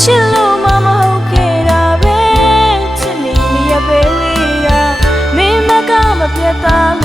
ချစ်လို့မမဟုတ်ခဲ့တာပဲချစ်နေနေရပဲလေးရာမင်းမကမပြတ်သား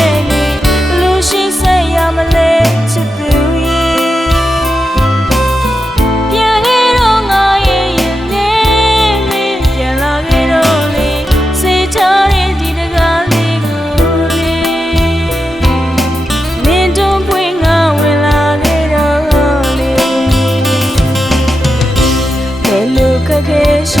she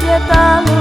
别的。